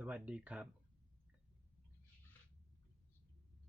สวัสดีครับ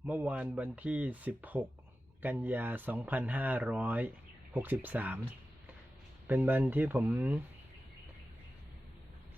เมื่อวานวันที่ 16 กันยา 2563 เป็นวันที่ผม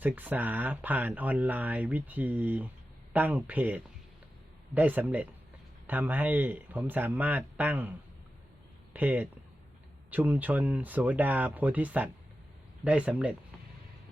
ศึกษาผ่านออนไลน์วิธีตั้งเพจ ได้สำเร็จทำให้ผมสามารถตั้งเพจ ชุมชนโสดาโพธิสัตว์ ได้สำเร็จ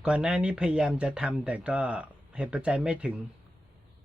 ก่อนหน้านี้พยายามจะทำแต่ก็ เหตุปัจจัยไม่ถึง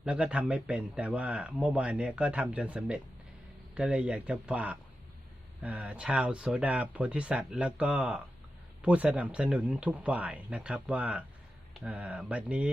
แล้วก็ทำไม่เป็น แต่ว่าเมื่อวานนี้ก็ทำจนสำเร็จ ก็เลยอยากจะฝากาชาวโสดาโพธิสัตว์ แล้วก็ผู้สนับสนุนทุกฝ่ายนะครับว่าาบัดนี้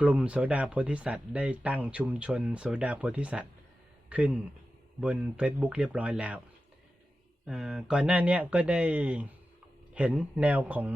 กลุ่มโสดาโพธิสัตว์ได้ตั้งชุมชนโสดาโพธิสัตว์ขึ้นบน Facebook เรียบร้อยแล้วก่อนหน้านี้ก็ได้เห็นแนวของ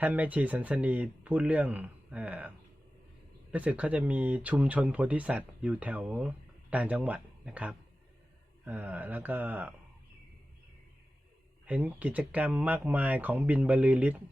ท่านแม่ชีสันสนีพูดเรื่อง รู้สึกเขาจะมีชุมชนโพธิสัตว์อยู่แถวต่างจังหวัดนะครับแล้วก็ เห็นกิจกรรมมากมายของบินบรรลือฤทธิ์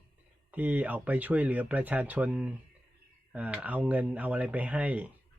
ที่ออกไปช่วยเหลือประชาชนเอาเงินเอาอะไรไปให้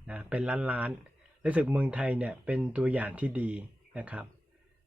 นะเป็นล้านล้านรู้สึกเมืองไทยเนี่ยเป็นตัวอย่างที่ดีนะครับ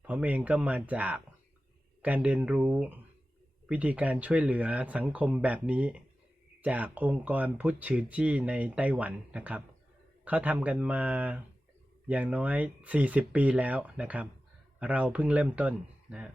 ผมเองก็มาจากการเรียนรู้วิธีการช่วยเหลือสังคมแบบนี้ จากองค์กรพุทธฉือจี้ในไต้หวันนะครับเขาทำกันมาอย่างน้อย 40 ปีแล้วนะครับ เราเพิ่งเริ่มต้นนะ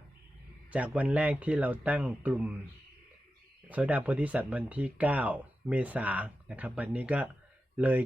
จากวันแรกที่เราตั้งกลุ่มโสดาโพธิสัตว์วันที่ 9 เมษายนนะครับวันนี้ก็เลย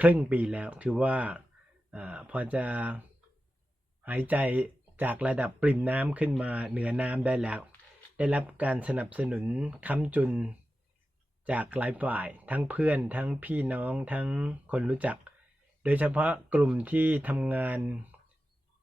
ครึ่งปีแล้ว ถือว่าอพอจะหายใจจากระดับปริ่มน้ำขึ้นมาเหนือน้ำได้แล้ว ได้รับการสนับสนุนค้ำจุน จากหลายฝ่าย ทั้งเพื่อน ทั้งพี่น้องทั้งคนรู้จัก โดยเฉพาะกลุ่มที่ทำงาน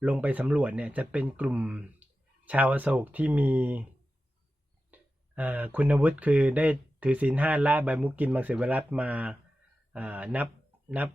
ลงไปสำรวจเนี่ยจะเป็นกลุ่มชาวโศกที่มีคุณวุฒิคือได้ถือศีลห้าละใบมุกกินมังสวิรัตมานับนับ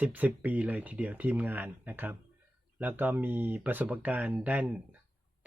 สิบสิบปีเลยทีเดียวทีมงานนะครับ แล้วก็มีประสบการณ์ด้าน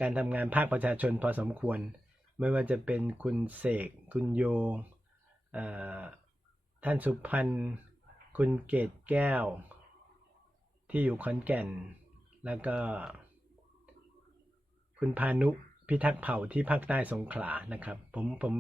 การทำงานภาคประชาชนพอสมควร ไม่ว่าจะเป็นคุณเสกคุณโย ท่านสุพันธ์คุณเกตแก้ว ที่อยู่ขอนแก่น แล้วก็ คุณพานุพิทักษ์เผ่าที่ภาคใต้สงขลานะครับ ผมผม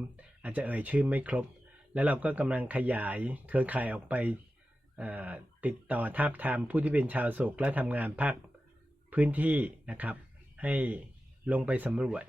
อาจจะเอ่ยชื่อไม่ครบ แล้วเราก็กำลังขยายเครือข่ายออกไปติดต่อทาบทามผู้ที่เป็นชาวโศกและทำงานภาคพื้นที่นะครับ ให้ลงไปสำรวจ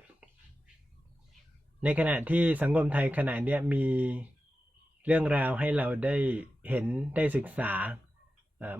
ในขณะที่สังคมไทยขณะเนี้ยมี เรื่องราวให้เราได้เห็นได้ศึกษา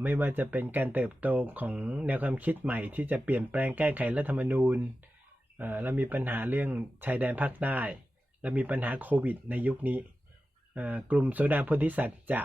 ไม่ว่าจะเป็นการเติบโตของแนวความคิดใหม่ที่จะเปลี่ยนแปลงแก้ไขรัฐธรรมนูญ เรามีปัญหาเรื่องชายแดนภาคใต้ เรามีปัญหาโควิดในยุคนี้ กลุ่มโซดาโพธิสัตว์จะ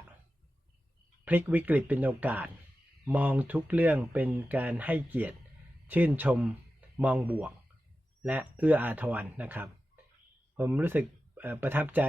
พลิกวิกฤตเป็นโอกาส มองทุกเรื่องเป็นการให้เกียรติ ชื่นชม มองบวก และเอื้ออาทรนะครับ ผมรู้สึกประทับใจ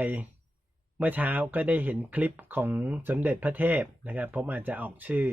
เมื่อเช้าก็ได้เห็นคลิปของสมเด็จพระเทพนะครับ ผมอาจจะออกชื่อ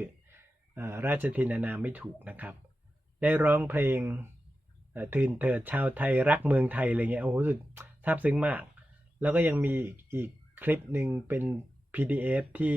อราชทินานามไม่ถูกนะครับ ได้ร้องเพลงเอ่อทืนเถิดชาวไทยรักเมืองไทยอะไรเงี้ยโอ้โหรู้สึกซาบซึ้งมาก แล้วก็ยังมีอีกคลิปหนึ่งเป็น PDF ที่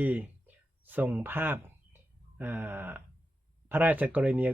ส่งภาพพระราชกรณีย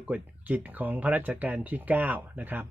กิจของพระราชการที่ 9 นะครับ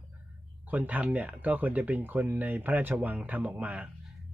คนทำเนี่ยก็ควรจะเป็นคนในพระราชวังทำออกมา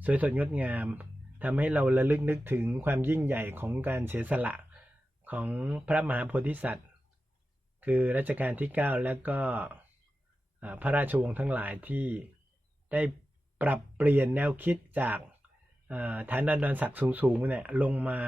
สวยสดงดงาม ทำให้เราระลึกนึกถึงความยิ่งใหญ่ของการเสียสละของพระมหาโพธิสัตว์ คือรัชกาลที่ 9 แล้วก็พระราชวงศ์ทั้งหลายที่ได้ปรับเปลี่ยนแนวคิดจากอ่าฐานดอนศักดิ์สูงๆเนี่ยลงมา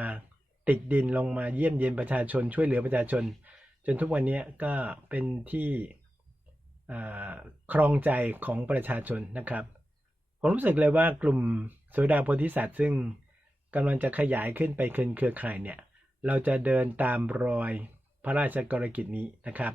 ติดดินลงมาเยี่ยมเยียนประชาชนช่วยเหลือประชาชน จนทุกวันนี้ก็เป็นที่ครองใจของประชาชนนะครับ ผมรู้สึกเลยว่ากลุ่ม โสดาโพธิสัตว์ซึ่งกำลังจะขยายขึ้นไปคืนเครือข่ายเนี่ยเราจะเดินตามรอยพระราชกรกิจนี้นะครับ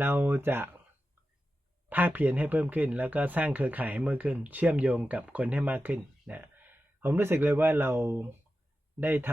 เราจะภาคเพียรให้เพิ่มขึ้น แล้วก็สร้างเครือข่ายให้มากขึ้น เชื่อมโยงกับคนให้มากขึ้นนะผมรู้สึกเลยว่าเราได้ท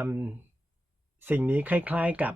ำสิ่งนี้คล้ายๆกับ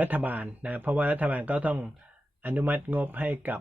รัฐบาลนะเพราะว่ารัฐบาลก็ต้องอนุมัติงบให้กับ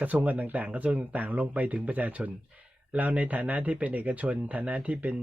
กระทรวงการต่างๆ กระทรวงต่างๆ ลงไปถึงประชาชน เราในฐานะที่เป็นเอกชน ฐานะที่เป็น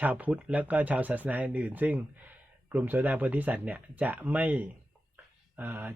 ชาวพุทธ แล้วก็ชาวศาสนาอื่น ซึ่งกลุ่มโสดาโพธิสัตว์เนี่ยจะไม่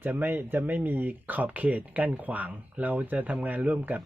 จะไม่จะไม่มีขอบเขตกั้นขวาง เราจะทำงานร่วมกับ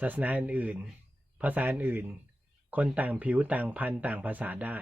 ศาสนาอื่นๆภาษาอื่นๆคนต่างผิวต่างพันธุ์ต่างภาษาได้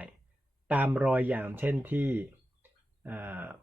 ตามรอยอย่างเช่นที่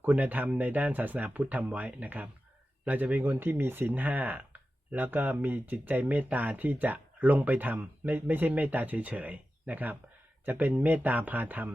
คุณธรรมในด้านศาสนาพุทธทำไว้นะครับ เราจะเป็นคนที่มีศีลห้าแล้วก็มีจิตใจเมตตาที่จะ ลงไปทำไม่ไม่ใช่เมตตาเฉยๆนะครับ จะเป็นเมตตาพาธรรม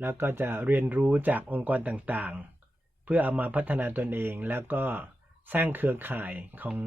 แล้วก็จะเรียนรู้จากองค์กรต่างๆ เพื่อเอามาพัฒนาตนเองแล้วก็สร้างเครือข่ายของ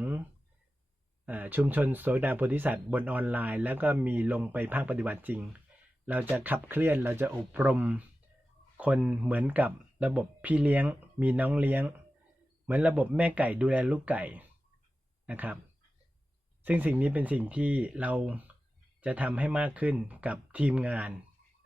อชุมชนโสดาโพธิสัตว์บนออนไลน์ แล้วก็มีลงไปภาคปฏิบัติจริง เราจะขับเคลื่อนเราจะอบรมคนเหมือนกับระบบพี่เลี้ยง มีน้องเลี้ยง เหมือนระบบแม่ไก่ดูแลลูกไก่นะครับ ซึ่งสิ่งนี้เป็นสิ่งที่เราจะทำให้มากขึ้นกับทีมงาน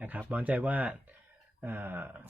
นะครับหวังใจว่า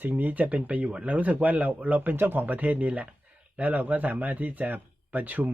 สิ่งนี้จะเป็นประโยชน์ เรารู้สึกว่าเราเราเป็นเจ้าของประเทศนี้แหละ แล้วเราก็สามารถที่จะประชุม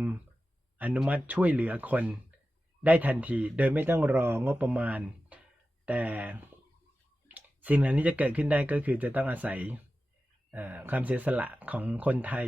อนุมัติช่วยเหลือคนได้ทันที โดยไม่ต้องรองบประมาณ แต่สิ่งเหล่านี้จะเกิดขึ้นได้ก็คือจะต้องอาศัยความเสียสละของคนไทย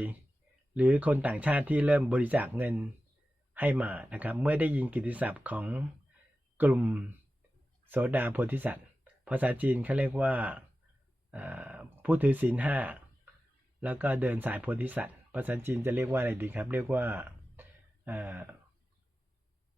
หรือคนต่างชาติที่เริ่มบริจาคเงิน ให้มานะครับ เมื่อได้ยินกิตติศัพท์ของกลุ่มโสดาโพธิสัตว์ภาษาจีนเขาเรียกว่าผู้ถือศีลห้าแล้วก็เดินสายโพธิสัตว์ภาษาจีนจะเรียกว่าอะไรดีครับ เรียกว่า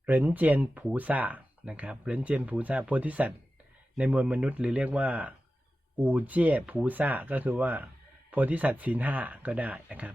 เหรินเจียนผูซ่านะครับเหรินเจียนผูซ่าโพธิสัตว์ในมวลมนุษย์หรือเรียกว่าอูเจี้ยผูซ่าก็คือว่าโพธิสัตว์ศีลห้าก็ได้นะครับ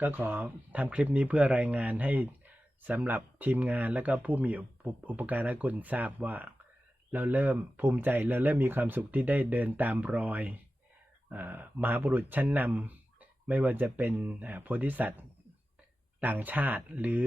ก็ขอทำคลิปนี้เพื่อรายงานให้ สำหรับทีมงานและก็ผู้มีอุปการะคุณทราบว่า เราเริ่มภูมิใจเราเริ่มมีความสุขที่ได้เดินตามรอยอมหาบุรุษชั้นนำไม่ว่าจะเป็นโพธิสัตว์ต่างชาติหรือ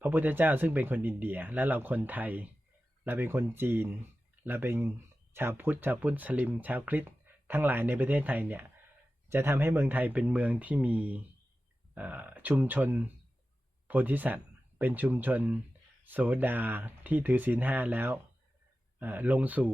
พระพุทธเจ้าซึ่งเป็นคนอินเดีย และเราคนไทย เราเป็นคนจีน เราเป็นชาวพุทธชาวพุทธสลิม ชาวคริสต์ทั้งหลายในประเทศไทยเนี่ยจะทำให้เมืองไทยเป็นเมืองที่มีชุมชนโพธิสัตว์ เป็นชุมชนโสดาที่ถือศีลห้าแล้วลงสู่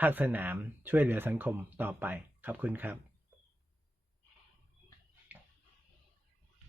ภาคสนามช่วยเหลือสังคมต่อไปขอบคุณครับ